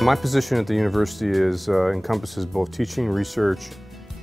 My position at the university is uh, encompasses both teaching, research,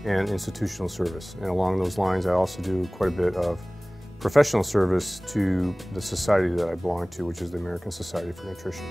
and institutional service. And along those lines, I also do quite a bit of professional service to the society that I belong to, which is the American Society for Nutrition.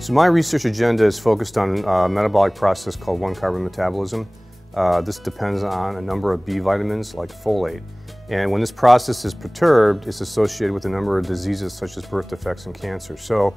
So my research agenda is focused on a metabolic process called one-carbon metabolism. Uh, this depends on a number of B vitamins like folate. And when this process is perturbed, it's associated with a number of diseases such as birth defects and cancer. So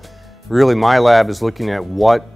really my lab is looking at what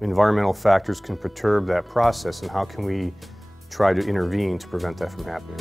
environmental factors can perturb that process and how can we try to intervene to prevent that from happening.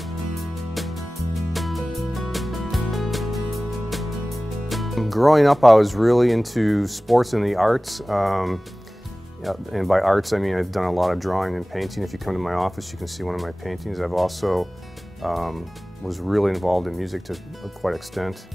Growing up, I was really into sports and the arts. Um, and by arts, I mean I've done a lot of drawing and painting. If you come to my office, you can see one of my paintings. I've also um, was really involved in music to quite extent.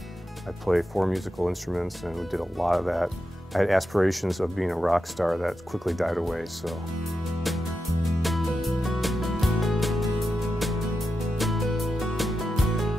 I play four musical instruments and we did a lot of that. I had aspirations of being a rock star that quickly died away, so.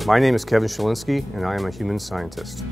My name is Kevin Schalinske and I am a human scientist.